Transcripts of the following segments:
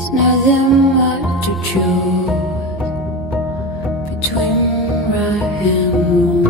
There's nothing much to choose between right and wrong.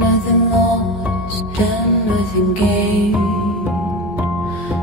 Nothing lost and nothing gained.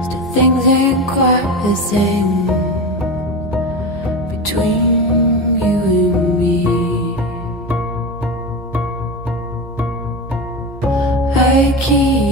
Still things ain't quite the same between. I keep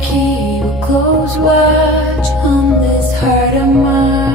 keep a close watch on this heart of mine.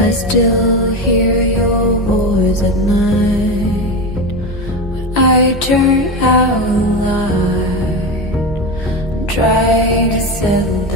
I still hear your voice at night when I turn out the light and try to settle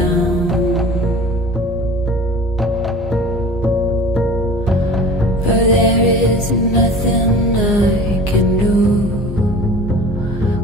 nothing I can do,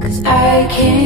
cause I can't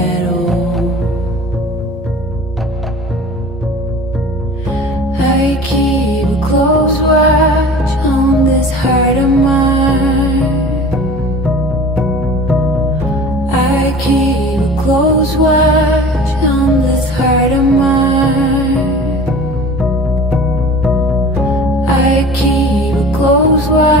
a close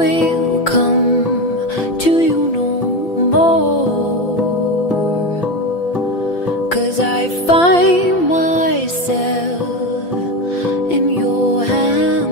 will come to you no I find myself in your hands.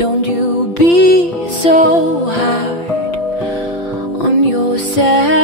Don't you be so hard on yourself.